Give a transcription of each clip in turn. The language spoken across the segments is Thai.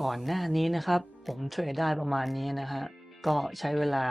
ก่อนหน้านี้นะครับ ผมเทรดได้ประมาณนี้นะฮะก็ใช้เวลา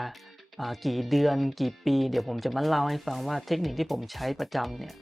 กี่เดือนกี่ปี เดี๋ยวผมจะมาเล่าให้ฟังว่าเทคนิคที่ผมใช้ประจำเนี่ย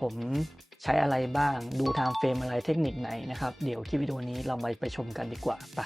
ผมใช้อะไรบ้าง ดูไทม์เฟรมอะไรเทคนิคไหนนะครับ เดี๋ยวคลิปวิดีโอนี้เรามาไปชมกันดีกว่าไป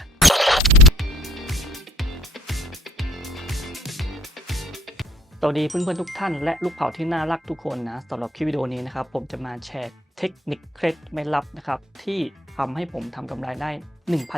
สวัสดีเพื่อนๆทุกท่านและลูกเผาที่น่ารักทุกคนนะสำหรับคลิปวิดีโอนี้นะครับ ผมจะมาแชร์ เทคนิคเคล็ดไม่ลับนะครับที่ทำให้ผมทำกำไรได้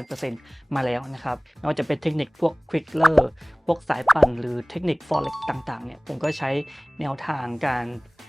1,000%มาแล้วนะครับไม่ว่าจะเป็นเทคนิคพวกควิกเลอร์พวกสายปั่นหรือเทคนิค forex ต่างๆเนี่ยผมก็ใช้แนวทางการ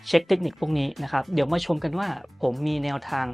เช็คเทคนิคพวกนี้นะครับเดี๋ยวมาชมกันว่าผมมีแนวทาง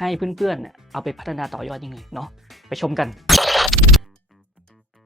ให้เพื่อนๆเนี่ยเอาไปพัฒนาต่อยอดยังไงเนาะไปชมกัน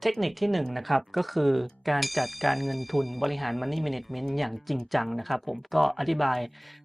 เทคนิคที่1นงนะครับก็คือการจัดการเงินทุนบริหาร Money Management อย่างจริงจังนะครับ ผมก็อธิบาย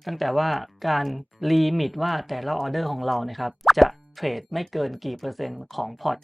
ตั้งแต่ว่าการลิมิตว่าแต่ละออเดอร์ของเรานะครับจะเทรดไม่เกินกี่เปอร์เซ็นต์ของพอร์ต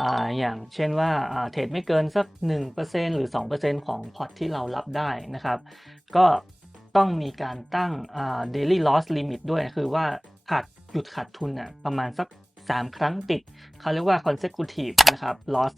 อ่าอย่างเช่นว่าอ่าเทรดไม่เกินสัก 1%หรือ 2%ของพอร์ตที่เรารับได้นะครับ ก็ต้องมีการตั้งอ่า daily loss limit ด้วยคือว่าขาดหยุดขาดทุนน่ะประมาณสัก 3 ครั้งติด เขาเรียกว่า consecutive นะครับ loss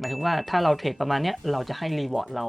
หมายถึงว่าถ้าเราเทรดประมาณนี้เราจะให้รีวอร์ดเรา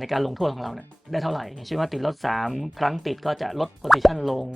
ในการลงโทษของเราเนี่ยได้เท่าไหร่อย่างเช่นว่าติดลด 3 ครั้งติดก็จะลด position ลง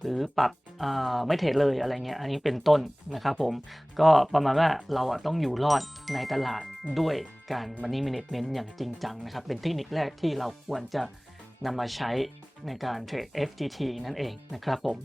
หรือปรับไม่เทรดเลยอะไรเงี้ยอันนี้เป็นต้นนะครับผมก็ประมาณว่าเราต้องอยู่รอดในตลาดด้วยการ money management อย่างจริงจังนะครับ เป็นเทคนิคแรกที่เราควรจะนำมาใช้ในการเทรด FTT นั่นเองนะครับผม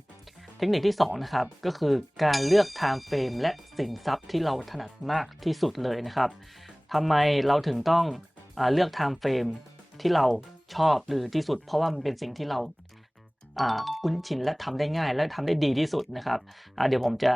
เทคนิคที่2นะครับก็คือการเลือก time frame และสินทรัพย์ที่เราถนัดมากที่สุดเลยนะครับ ทำไมเราถึงต้องอเลือก time frame ที่เราชอบหรือที่สุด เพราะว่ามันเป็นสิ่งที่เราคุ้นชินและทำได้ง่าย และทำได้ดีที่สุดนะครับเดี๋ยวผมจะ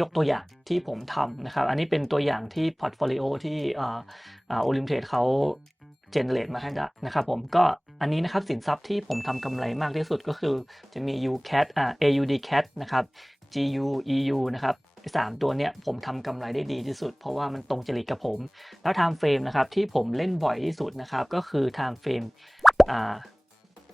ยกตัวอย่างที่ผมทำนะครับ อันนี้เป็นตัวอย่างที่พอร์ตโฟลิโอที่โอลิมเทรดเขาเจเนเรตมาให้ได้นะครับผมก็อันนี้นะครับสินทรัพย์ที่ผมทำกำไรมากที่สุดก็คือจะมี UCAT อ่า AUD CAT นะครับ GU EU นะครับ สามตัวเนี้ยผมทำกำไรได้ดีที่สุด เพราะว่ามันตรงจริตกับผม แล้วไทม์เฟรมนะครับที่ผมเล่นบ่อยที่สุดนะครับก็คือไทม์เฟรมอ่า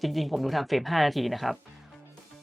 จริงๆ ผมดูไทม์เฟรม5นาทีนะครับ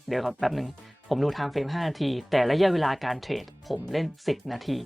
เดี๋ยวขอแป๊บหนึ่งผมดูไทม์เฟรม5นาที แต่ระยะเวลาการเทรดผมเล่น 10 นาที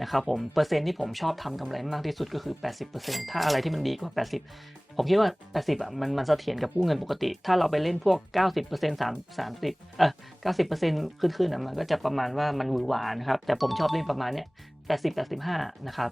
นะครับผมเปอร์เซ็นต์ที่ผมชอบทำกำไรมากที่สุดก็คือ 80%ถ้าอะไรที่มันดีกว่า 80 ผมคิดว่า 80อะมันมันเสถียรกับกู้เงินปกติ ถ้าเราไปเล่นพวก 90% 3 30เออ90%ขึ้นขึ้นอะมันก็จะประมาณว่ามันหวือหวานะครับแต่ผมชอบเล่นประมาณเนี้ย80 85นะครับ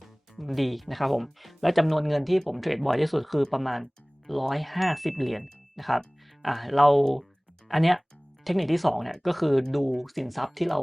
ดีนะครับผมแล้วจำนวนเงินที่ผมเทรดบ่อยที่สุดคือประมาณ 150 เหรียญนะครับอ่าเราอันเนี้ยเทคนิคที่2เนี่ยก็คือดูสินทรัพย์ที่เรา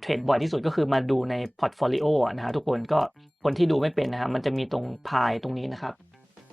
เทรดบ่อยที่สุดก็คือมาดูในพอร์ตโฟลิโอนะฮะทุกคนก็คนที่ดูไม่เป็นนะฮะมันจะมีตรงพายตรงนี้นะครับ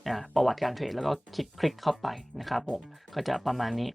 อ่าประวัติการเทรดแล้วก็คลิกคลิกเข้าไปนะครับผมก็จะประมาณนี้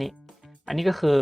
นี่อันนี้ก็คือ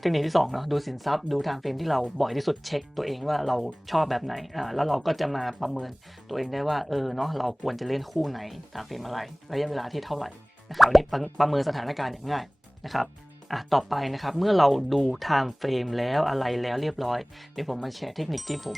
เทคนิคที่2เนาะดูสินทรัพย์ดูทางเฟรมที่เราบ่อยที่สุดเช็คตัวเองว่าเราชอบแบบไหนอ่าแล้วเราก็จะมาประเมินตัวเองได้ว่าเออเนาะเราควรจะเล่นคู่ไหนทางเฟรมอะไรระยะเวลาที่เท่าไหร่นะครับอันนี้ประเมินสถานการณ์อย่างง่ายนะครับ อะต่อไปนะครับ เมื่อเราดู time frame แล้วอะไรแล้วเรียบร้อย เดี๋ยวผมมาแชร์เทคนิคที่ผม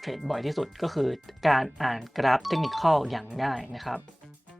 เทรดบ่อยที่สุดก็คือการอ่านกราฟเทคนิคข้อย่างง่ายนะครับ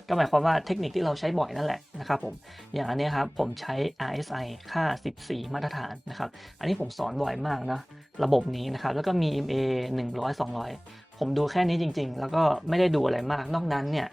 ก็หมายความว่าเทคนิคที่เราใช้บ่อยนั่นแหละนะครับผมอย่างอันนี้ครับผมใช้ RSI ค่า 14 มาตรฐานนะครับ อันนี้ผมสอนบ่อยมากนะระบบนี้นะครับ แล้วก็มี EMA 100 200 ผมดูแค่นี้จริง ๆ แล้วก็ไม่ได้ดูอะไรมากนอกนั้นเนี่ย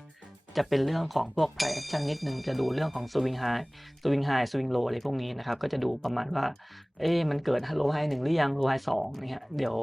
จะเป็นเรื่องของพวก price action นิดนึงจะดูเรื่องของ swing high swing high swing low อะไรพวกนี้นะครับก็จะดูประมาณว่า เอ๊ะมันเกิด low high หนึ่งหรือยัง low high สองนะฮะเดี๋ยว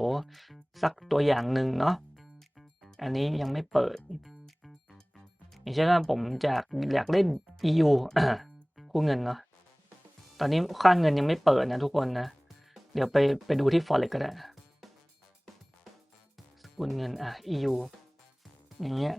สักตัวอย่างหนึ่งเนาะอันนี้ยังไม่เปิดอย่างเช่นว่าผมจะอยากเล่น EU คู่เงินเนาะตอนนี้ค่าเงินยังไม่เปิดนะทุกคนนะ เดี๋ยวไปไปดูที่ forex ก็ได้คู่เงินอะ EU อย่างเงี้ย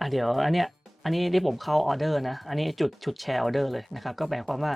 อะเดี๋ยวอันเนี้ยอันนี้ที่ผมเข้าออเดอร์นะ อันนี้จุดจุดแชร์ออเดอร์เลยนะครับ ก็หมายความว่า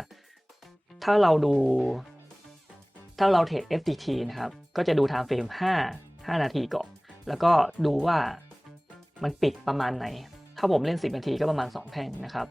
ถ้าเราดู ถ้าเราเทรด FTT นะครับ ก็จะดู time frame 5 5 นาทีก่อน แล้วก็ดูว่ามันปิดประมาณไหน ถ้าผมเล่น 10 นาทีก็ประมาณ 2 แท่งนะครับ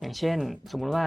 อย่างเช่น สมมุติว่า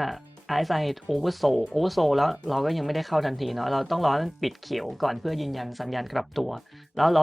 RSI oversold oversold แล้วเราก็ยังไม่ได้เข้าทันทีเนาะ เราต้องรอให้มันปิดเขียวก่อนเพื่อยืนยันสัญญาณกลับตัว แล้วเรา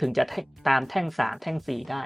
ถึงจะตามแท่ง 3 แท่ง 4 ได้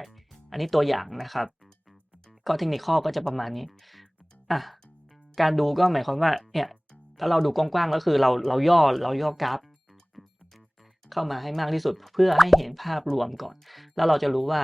อันนี้ตัวอย่างนะครับ ก็เทคนิคข้อก็จะประมาณนี้อะการดูก็หมายความว่าเนี่ยถ้าเราดูกว้างๆก็คือเราเราย่อเราย่อกราฟ เข้ามาให้มากที่สุดเพื่อให้เห็นภาพรวมก่อน แล้วเราจะรู้ว่า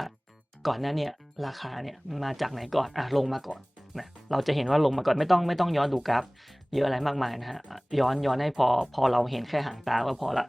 ก่อนหน้าเนี่ยราคาเนี่ยมาจากไหนก่อนอะลงมาก่อนนะเราจะเห็นว่าลงมาก่อนไม่ต้องไม่ต้องย้อนดูกราฟ เยอะอะไรมากมายนะฮะย้อนย้อนให้พอพอเราเห็นแค่หางตาก็พอละ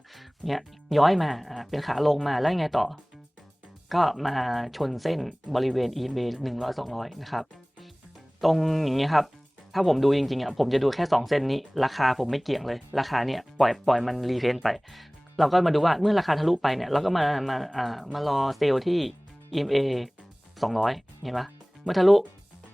เนี่ยย้อยมาอะเป็นขาลงมาแล้วยังไงต่อ ก็มาชนเส้นบริเวณ eBay 100 200 นะครับ ตรงอย่างนี้ครับ ถ้าผมดูจริงๆอะผมจะดูแค่ 2 เส้นนี้ ราคาผมไม่เกี่ยงเลย ราคาเนี่ยปล่อยปล่อยมันรีเพนไป เราก็มาดูว่าเมื่อราคาทะลุไปเนี่ยเราก็มามาอ่ามารอเซลที่ EMA 200 เห็นไหมเมื่อทะลุ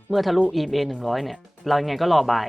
เมื่อทะลุ EMA 100 เนี่ย เรายังไงก็รอบาย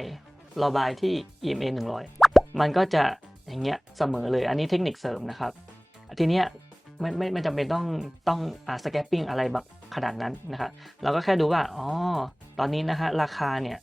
รอบายที่ EMA 100 มันก็จะอย่างเงี้ยเสมอเลย อันนี้เทคนิคเสริมนะครับ ทีเนี้ย ไม่ไม่ไม่จำเป็นต้องต้องอ่าสแกปปิ้งอะไรแบบขนาดนั้นนะครับเราก็แค่ดูว่าอ๋อตอนนี้นะฮะราคาเนี่ย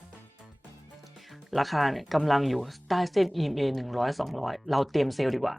ราคาเนี่ยกำลังอยู่ใต้เส้น EMA 100 200 เราเตรียมเซลล์ดีกว่า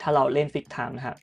ถ้าเราเล่นฟิกไทม์นะครับ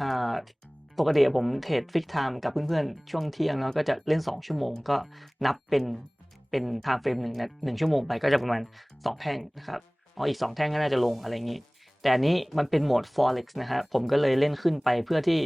อ่าปกติผมเทรดฟิกไทม์กับเพื่อนๆ ช่วงเที่ยงเนาะก็จะเล่น 2 ชั่วโมงก็นับเป็นเป็นไทม์เฟรมหนึ่งหนึ่งชั่วโมงไปก็จะประมาณ 2 แท่งนะครับอ๋ออีก 2 แท่งก็น่าจะลงอะไรอย่างนี้ แต่อันนี้มันเป็นโหมด forex นะฮะ ผมก็เลยเล่นขึ้นไปเพื่อที่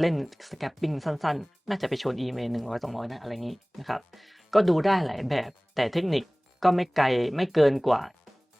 เล่น scalping สั้นๆ น่าจะไปชน EMA 100 200 นะอะไรอย่างนี้นะครับ ก็ดูได้หลายแบบ แต่เทคนิคก็ไม่ไกลไม่เกินกว่า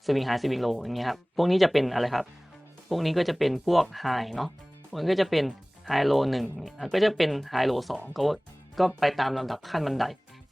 swing high swing low อย่างเงี้ยครับ พวกนี้จะเป็นอะไรครับ พวกนี้ก็จะเป็นพวก high เนาะพวกนี้ก็จะเป็น high low 1เนี่ยก็จะเป็น high low 2ก็ก็ไปตามลำดับขั้นบันได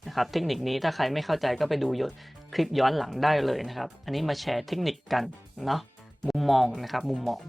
นะครับ เทคนิคนี้ถ้าใครไม่เข้าใจก็ไปดูยศคลิปย้อนหลังได้เลยนะครับ อันนี้มาแชร์เทคนิคกันเนาะ มุมมองนะครับ มุมมอง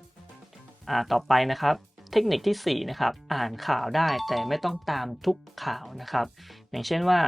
อ่าต่อไปนะครับ เทคนิคที่ 4 นะครับ อ่านข่าวได้แต่ไม่ต้องตามทุกข่าวนะครับ อย่างเช่นว่า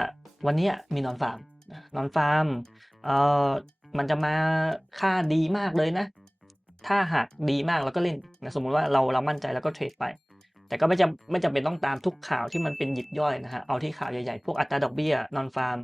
วันนี้มีนอนฟาร์มนอนฟาร์มเอ่อมันจะมาค่าดีมากเลยนะ ถ้าหากดีมากเราก็เล่นนะสมมุติว่าเราเรามั่นใจแล้วก็เทรดไป แต่ก็ไม่จำไม่จำเป็นต้องตามทุกข่าวที่มันเป็นหยิบย่อยนะฮะเอาที่ข่าวใหญ่ๆ พวกอัตราดอกเบี้ยนอนฟาร์ม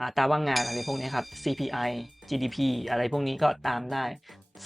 อัตราว่างงานอะไรพวกนี้ครับ CPI GDP อะไรพวกนี้ก็ตามได้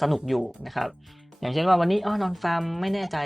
สนุกอยู่นะครับ อย่างเช่นว่าวันนี้อ๋อนอนฟาร์มไม่แน่ใจ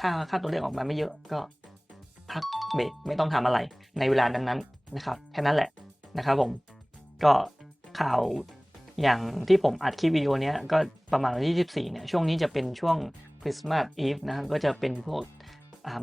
ค่าค่าตัวเลขออกมาไม่เยอะก็พักเบรกไม่ต้องทำอะไรในเวลานั้นๆนะครับแค่นั้นแหละนะครับผมก็ข่าวอย่างที่ผมอัดคลิปวิดีโอนี้ก็ประมาณวันที่ 24 เนี่ย ช่วงนี้จะเป็นช่วงคริสต์มาสอีฟนะก็จะเป็นพวก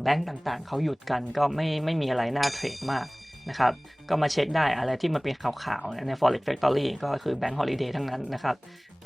แบงก์ต่างๆ เขาหยุดกันก็ไม่ไม่มีอะไรน่าเทรดมาก นะครับ ก็มาเช็คได้อะไรที่มันเป็นขาวๆใน Forex Factory ก็คือแบงก์ฮอลิเดย์ทั้งนั้นนะครับ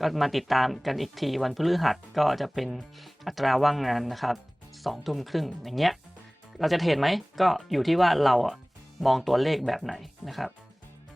ก็มาติดตามกันอีกทีวันพฤหัสก็จะเป็นอัตราว่างงานนะครับสองทุ่มครึ่งอย่างเงี้ย เราจะเทรดไหมก็อยู่ที่ว่าเรามองตัวเลขแบบไหนนะครับ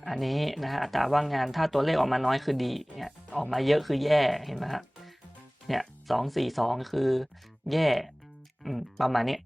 อันนี้นะฮะอัตราว่างงานถ้าตัวเลขออกมาน้อยคือดีเนี่ยออกมาเยอะคือแย่เห็นไหมครับเนี่ยสองสี่สองคือแย่ประมาณนี้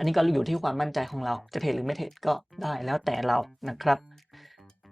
อันนี้ก็อยู่ที่ความมั่นใจของเราจะเทรดหรือไม่เทรดก็ได้แล้วแต่เรานะครับ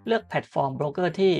เลือกแพลตฟอร์มโบรกเกอร์ที่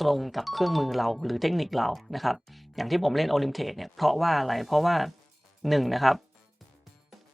ตรงกับเครื่องมือเราหรือเทคนิคเรานะครับ อย่างที่ผมเล่น o l i m t r a d e เนี่ยเพราะว่าอะไรเพราะว่า1นนะครับ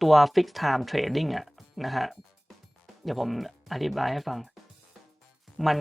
ตัว Fixed Time Trading อะนะฮะเดี๋ยวผมอธิบายให้ฟัง มัน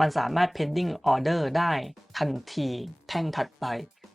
มันสามารถ pending order ได้ทันทีแท่งถัดไป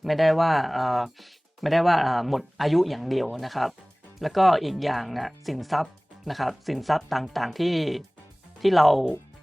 ไม่ได้ว่าไม่ได้ว่าหมดอายุอย่างเดียวนะครับ แล้วก็อีกอย่างนะสินทรัพย์นะครับสินทรัพย์ต่างๆที่ที่เรา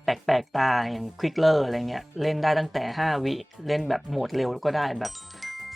แปลกๆตาอย่างควิกเลอร์อะไรเงี้ยเล่นได้ตั้งแต่ 5 วิเล่นแบบโหมดเร็วก็ได้แบบ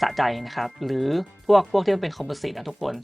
สะใจนะครับ หรือพวกพวกที่เป็นคอมโพสิตนะทุกคน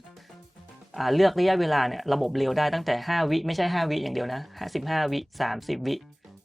เลือกระยะเวลาเนี่ยระบบเร็วได้ตั้งแต่ 5 วิไม่ใช่ 5 วิอย่างเดียวนะ15วิ 30 วิ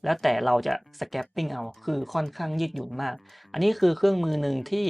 แล้วแต่เราจะสแกปปิ้งเอาคือค่อนข้างยืดหยุ่นมาก อันนี้คือเครื่องมือหนึ่งที่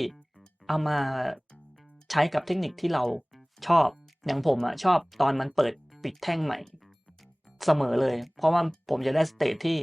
เอามาใช้กับเทคนิคที่เราชอบ อย่างผมอะชอบตอนมันเปิดปิดแท่งใหม่ เสมอเลย เพราะว่าผมจะได้สเตทที่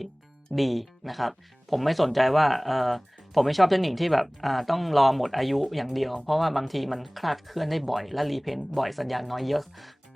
ดีนะครับ ผมไม่สนใจว่าเออผมไม่ชอบเทคนิคที่แบบอ่าต้องรอหมดอายุอย่างเดียว เพราะว่าบางทีมันคลาดเคลื่อนได้บ่อย และรีเพนบ่อยสัญญาณน้อยเยอะ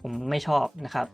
ผมไม่ชอบนะครับ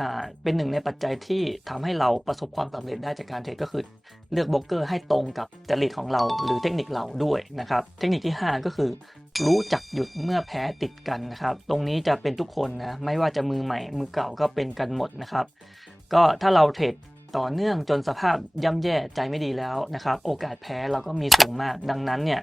อ่าเป็นหนึ่งในปัจจัยที่ทำให้เราประสบความสำเร็จได้จากการเทรดก็คือเลือกโบรกเกอร์ให้ตรงกับจริตของเราหรือเทคนิคเราด้วยนะครับ เทคนิคที่ 5 ก็คือ รู้จักหยุดเมื่อแพ้ติดกันนะครับ ตรงนี้จะเป็นทุกคนนะ ไม่ว่าจะมือใหม่ มือเก่าก็เป็นกันหมดนะครับ ก็ถ้าเราเทรดต่อเนื่องจนสภาพย่ำแย่ใจไม่ดีแล้วนะครับ โอกาสแพ้เราก็มีสูงมาก ดังนั้นเนี่ย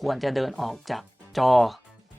ควรจะเดินออกจากจอ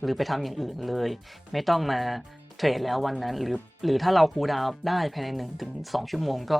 หรือไปทำอย่างอื่นเลย ไม่ต้องมาเทรดแล้ววันนั้น หรือหรือถ้าเราคูดาวได้ภายใน 1-2 ชั่วโมงก็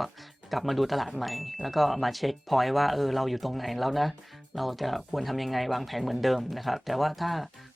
กลับมาดูตลาดใหม่ แล้วก็มาเช็คพอยต์ว่าเออเราอยู่ตรงไหนแล้วนะ เราจะควรทำยังไงวางแผนเหมือนเดิมนะครับ แต่ว่าถ้า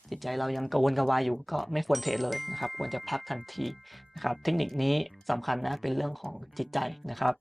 จิตใจเรายังกังวลกระวายอยู่ก็ไม่ควรเทรดเลยนะครับ ควรจะพักทันทีนะครับเทคนิคนี้สำคัญนะเป็นเรื่องของจิตใจนะครับ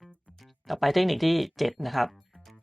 ต่อไปเทคนิคที่ 7 นะครับ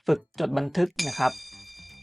ฝึกจดบันทึกนะครับ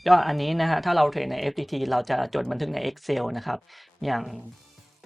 ก็อันนี้นะฮะถ้าเราเทรดใน FTT เราจะจดบันทึกใน Excel นะครับอย่าง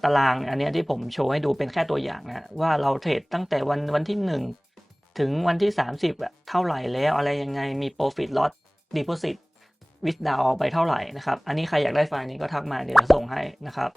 ตารางอันนี้ที่ผมโชว์ให้ดูเป็นแค่ตัวอย่างนะว่าเราเทรดตั้งแต่วันวันที่ 1 ถึงวันที่ 30อะเท่าไหร่แล้วอะไรยังไงมี profit loss deposit with down ออกไปเท่าไหร่นะครับ อันนี้ใครอยากได้ไฟล์นี้ก็ทักมาเดี๋ยวจะส่งให้นะครับ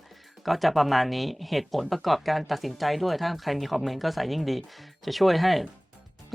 ก็จะประมาณนี้เหตุผลประกอบการตัดสินใจด้วย ถ้าใครมีคอมเมนต์ก็ใส่ยิ่งดี จะช่วยให้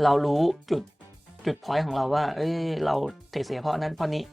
เรารู้จุดจุดพอยต์ของเราว่า เอ้ย เราเทเสียเพราะนั้นเพราะนี้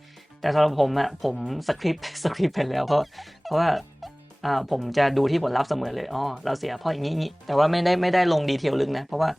แต่สำหรับผมอะผมสคริปต์สคริปต์ไปแล้วเพราะเพราะว่าอ่าผมจะดูที่ผลลัพธ์เสมอเลยอ๋อเราเสียเพราะอย่างนี้อย่างนี้แต่ว่าไม่ได้ไม่ได้ลงดีเทลลึกนะ เพราะว่า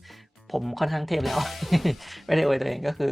ผมค่อนข้างเทพแล้ว ไม่ได้อวยตัวเองก็คือ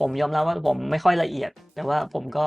ผมยอมรับว่าผมไม่ค่อยละเอียด แต่ว่าผมก็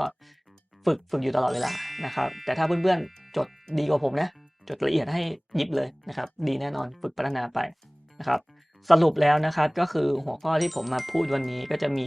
ฝึกฝึกอยู่ตลอดเวลานะครับ แต่ถ้าเพื่อนๆจดดีกว่าผมนะจดละเอียดให้ยิบเลยนะครับ ดีแน่นอนฝึกพัฒนาไปนะครับ สรุปแล้วนะครับก็คือหัวข้อที่ผมมาพูดวันนี้ก็จะมี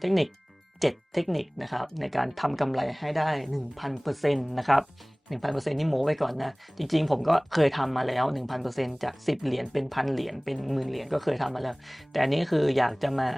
เทคนิค 7 เทคนิคนะครับในการทำกำไรให้ได้ 1,000%นะครับ1,000%นี่โม้ไว้ก่อนนะ จริงๆ ผมก็เคยทำมาแล้ว 1,000%จาก 10 เหรียญเป็นพันเหรียญเป็นหมื่นเหรียญก็เคยทำมาแล้ว แต่อันนี้คืออยากจะมา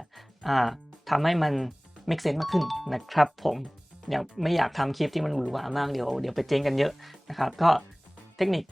อ่า ทำให้มัน make sense มากขึ้นนะครับ ผมอยากไม่อยากทำคลิปที่มันหวือหวามากเดี๋ยวเดี๋ยวไปเจ๊งกันเยอะนะครับ ก็เทคนิค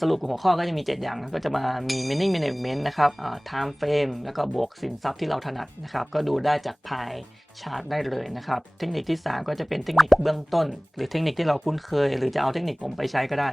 สรุปหัวข้อก็จะมี 7 อย่างก็จะมามี meaning management นะครับ time frame แล้วก็บวกสินทรัพย์ที่เราถนัดนะครับ ก็ดูได้จากพายชาร์ตได้เลยนะครับ เทคนิคที่ 3 ก็จะเป็นเทคนิคเบื้องต้น หรือเทคนิคที่เราคุ้นเคย หรือจะเอาเทคนิคผมไปใช้ก็ได้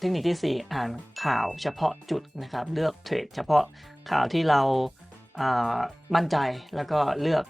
เทคนิคที่ 4 อ่านข่าวเฉพาะจุดนะครับ เลือกเทรดเฉพาะข่าวที่เรา มั่นใจแล้วก็เลือก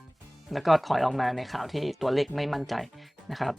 แล้วก็ถอยออกมาในข่าวที่ตัวเลขไม่มั่นใจนะครับ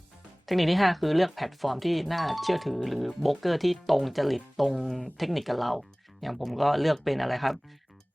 เทคนิคที่ 5 คือเลือกแพลตฟอร์มที่น่าเชื่อถือหรือโบรกเกอร์ที่ตรงจริตตรงเทคนิคกับเรา อย่างผมก็เลือกเป็นอะไรครับ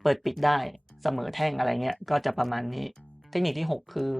เปิดปิดได้เสมอแท่งอะไรเงี้ยก็จะประมาณนี้ เทคนิคที่ 6 คือ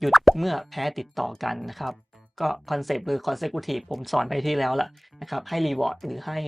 หยุดเมื่อแพ้ติดต่อกันนะครับก็คอนเซปต์หรือ consecutive ผมสอนไปที่แล้วละนะครับให้รีวอร์ดหรือให้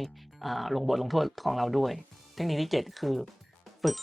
ลงบทลงโทษของเราด้วย เทคนิคที่ 7 คือ ฝึก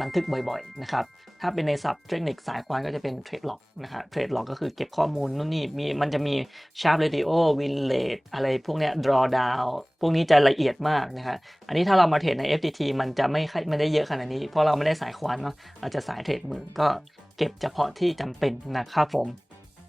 บันทึกบ่อยๆนะครับ ถ้าเป็นในศัพท์เทคนิคสายควานก็จะเป็นเทรดล็อกนะครับเทรดล็อกก็คือเก็บข้อมูลนู่นนี่มีมันจะมีชาร์ปเรดิโอวินเลดอะไรพวกเนี้ย draw down พวกนี้จะละเอียดมากนะครับอันนี้ถ้าเรามาเทรดใน FTT มันจะไม่ค่อยไม่ได้เยอะขนาดนี้ เพราะเราไม่ได้สายควานเนาะเราจะสายเทรดมือก็เก็บเฉพาะที่จำเป็นนะครับผม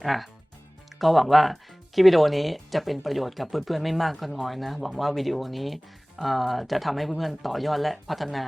อะก็หวังว่าคลิปวิดีโอนี้จะเป็นประโยชน์กับเพื่อนๆไม่มากก็น้อยนะหวังว่าวิดีโอนี้อ่าจะทำให้เพื่อนๆต่อยอดและพัฒนา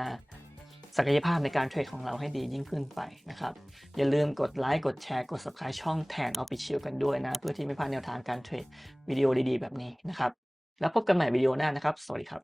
ศักยภาพในการเทรดของเราให้ดียิ่งขึ้นไปนะครับ อย่าลืมกดไลค์กดแชร์กด subscribe ช่องแทน Official กันด้วยนะ เพื่อที่ไม่พลาดแนวทางการเทรดวิดีโอดีๆ แบบนี้นะครับ แล้วพบกันใหม่วิดีโอหน้านะครับ สวัสดีครับ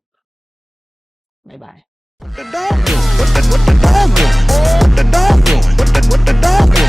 บ๊ายบาย the dog do? What the what the dog do? What the dog do? What the what the dog do?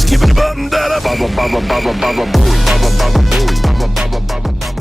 Skip it, bum, da da, ba ba ba ba ba ba ba ba boo, ba ba ba ba boo, ba ba ba